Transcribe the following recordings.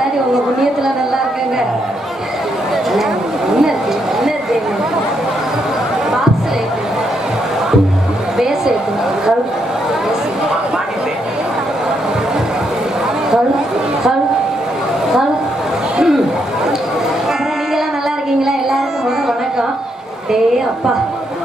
பொண்டாட்டி உங்க புண்ணியத்துல நல்லா இருக்குங்க. என்ன என்ன பாக்ஸ் லைட்டு பேஸ் லைட்டு கல். கல். கல். கல். நல்லா இருக்கீங்களா? எல்லாருக்கும் முதல் வணக்கம். டே அப்பா.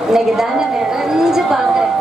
இன்னைக்கு தாங்க நிறைஞ்சு பார்க்குறேன்.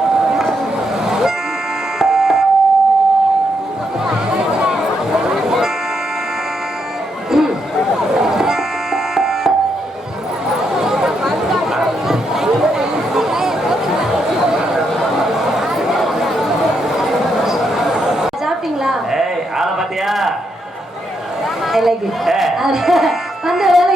ஆளை பாத்தியா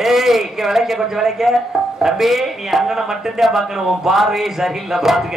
ஏய் இங்க விளைக்க கொஞ்சம் விளைக்க தம்பி நீ அண்ணனை மட்டும்தான் பாக்கணும் உன் பார்வையே சரியில்லை பாத்துக்க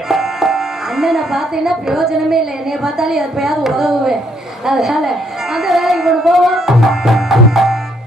அண்ணனை பார்த்தீங்கன்னா பிரயோஜனமே இல்லை. என்னைய பார்த்தாலே எப்பயாவது உதவுவேன். அதனால அந்த வேலைக்கு கொண்டு போவோம்.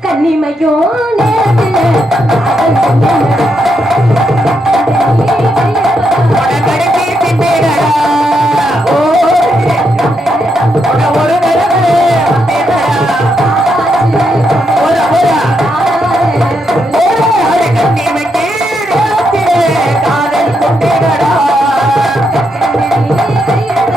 கண்ணிமைக்கும் நேரத்தில்.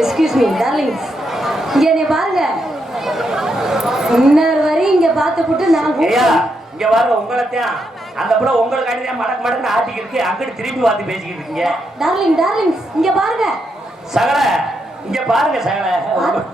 எக்ஸ்கியூஸ் மீ டார்லிங்ஸ் இங்க என்னைய பாருங்க. இன்னொரு வரி இங்க பார்த்துப்புட்டு நான் ஐயா கூப்பிட்டேன். இங்க பாருங்க உங்களைத்தான். அந்த புள்ள உங்களுக்கு தான் மடக்கு மடக்கு ஆட்டிக்கிட்டு அங்கிட்டு திரும்பி பார்த்து பேசிக்கிட்டு இருக்கீங்க. டார்லிங் டார்லிங்ஸ் இங்க பாருங்க. சகல இங்க பாருங்க சகல.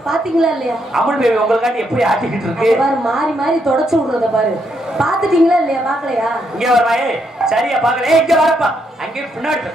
பாத்தீங்களா இல்லையா? அமுல் பேபி உங்களுக்காண்டி எப்படி ஆட்டிக்கிட்டு இருக்கு? பாரு மாறி மாறி தொடச்சு விடுறத பாரு. பாத்துட்டீங்களா இல்லையா பாக்கலையா? இங்க வரமா ஏய் சரியா பாக்கல. இங்க வரப்பா. அங்கே பின்னாடி.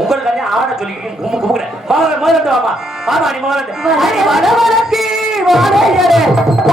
உங்களுக்காண்டி ஆட சொல்லிக்கிட்டு கும்பு கும்புறேன் முதல்ல முதல்ல வாமா வாமா நீ முதல்ல அடி வட வடக்கு வாழையரே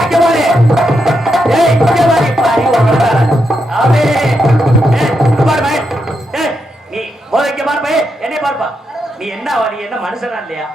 அங்க பாரு. ஏய் இங்க பாரு பாரு உங்கள அவே ஏய் இங்க பாரு பை ஏய் நீ இங்க பாரு பை என்னைய பாருப்பா. நீ என்ன நீ என்ன மனுஷனா இல்லையா?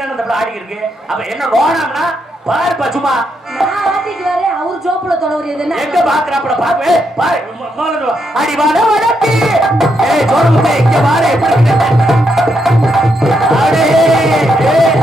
தான் இந்த பிள்ளை ஆடி இருக்கு. அப்ப என்ன ரோனாம்னா பாருப்பா சும்மா. நான் ஆட்டிட்டு வரேன் அவர் ஜோப்புல தொடவுறது என்ன எங்க பாக்குறாப்பட பாரு பாரு. அடி வட வடக்கு ஏய் இங்க பாரு எப்படி அடே ஏய்.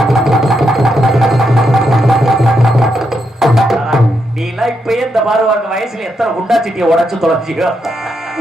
ஆனா, நீ எல்லாம் இப்பயே இந்த பாரு உனக்கு வயசுல எத்தனை குண்டா சட்டியை உடைச்சு தொலைச்சியோ?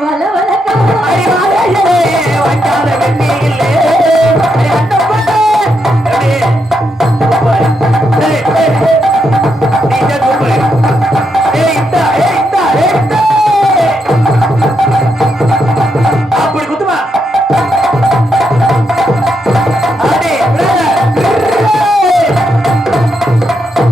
வல அடி வாழையிலே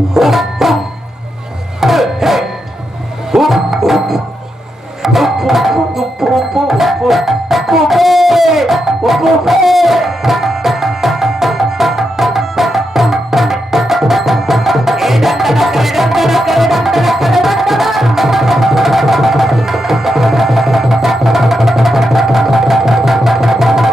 Oh,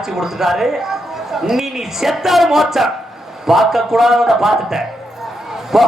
காட்சி கொடுத்துட்டாரு. நீ நீ செத்தாலும் மோச்சம் பார்க்க கூடாத பார்த்துட்ட போ.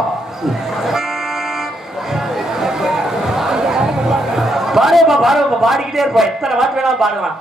பாடுப்பா பாடுப்பா பாடிக்கிட்டே இருப்பா எத்தனை வாட்டி வேணாலும் பாடுவான்.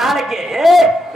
நாளைக்கு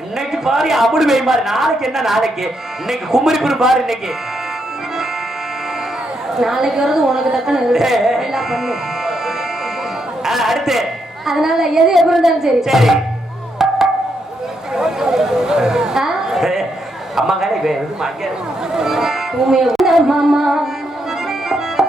இன்னைக்கு பாரு அமுடு வை பாரு. நாளைக்கு என்ன நாளைக்கு? இன்னைக்கு குமரிப்புரு பாரு இன்னைக்கு. நாளைக்கு வர்றது உனக்கு தக்கன பண்ணு. அடுத்து. அதனால எது எப்படி இருந்தாலும் சரி. சரி. அம்மா கடை அங்கே மாமா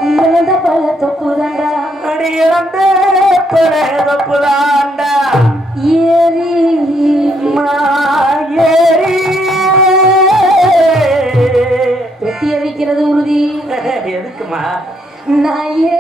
உன்னத பல தொப்புதண்டா. அடி இறந்து புலாண்டா ஏறி. மாயேரி பெட்டிய வைக்கிறது உறுதி. எதுக்குமா? நானு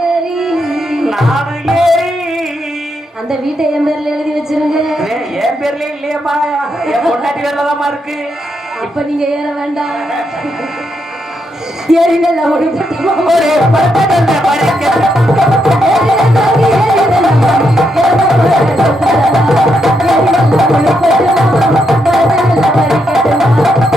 அந்த வீட்டை என் பேர்ல எழுதி வச்சிருங்க. என் பேர்ல இல்லையம்மா என் பொண்டாட்டி பேர்லதாம்மா இருக்கு. அப்ப நீங்க ஏற வேண்டாம். ஏறினல்ல ஒளிப்பட்டமா ஒரு பட்டதல்ல பறிக்க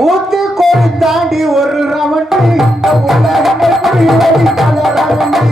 ஊத்து கோடி தாண்டி ஒரு ரவண்டி. உலகம் எப்படி வழி ரவண்டி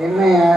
என்னையா?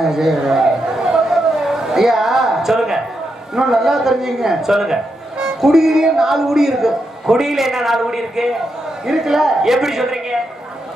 ஐயா சொல்லுங்க. இன்னும் நல்லா தெரிஞ்சுங்க. சொல்லுங்க. குடியிலேயே நாலு குடி இருக்கு. குடியில என்ன நாலு குடி இருக்கு? இருக்குல்ல? எப்படி சொல்றீங்க?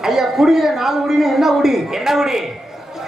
ஐயா குடியில நாலு குடின்னு என்ன குடி? என்ன குடி?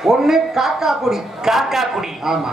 ஒண்ணு காக்கா குடி. காக்கா குடி. ஆமா.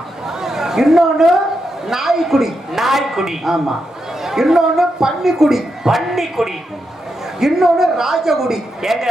இன்னொன்னு நாய் குடி. நாய் குடி. ஆமா. இன்னொன்னு பன்னி குடி. பன்னி குடி. இன்னொன்னு ராஜகுடி. ஏங்க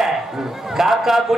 காக்கா குடி